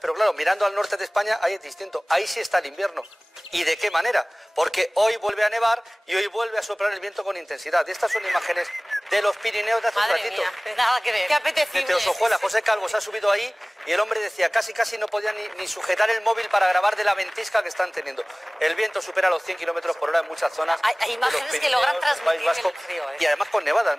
Pero claro, mirando al norte de España, ahí es distinto. Ahí sí está el invierno. ¿Y de qué manera? Porque hoy vuelve a nevar y hoy vuelve a soplar el viento con intensidad. Estas son imágenes de los Pirineos de hace Madre un ratito. mía, nada que ver. Qué apetecible. Desde Osojuela, José Calvo se ha subido ahí y el hombre decía, casi casi no podía ni, ni sujetar el móvil para grabar de la ventisca que están teniendo. El viento supera los 100 kilómetros por hora en muchas zonas. Hay- hay imágenes que logran transmitir Vasco, el frío, ¿eh? Y además con nevadas,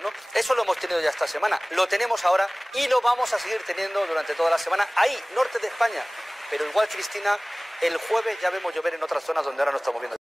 ¿no? Eso lo hemos tenido ya esta semana. Lo tenemos ahora y lo vamos a seguir teniendo durante toda la semana. Ahí, norte de España. Pero igual, Cristina, el jueves ya vemos llover en otras zonas donde ahora no estamos viendo.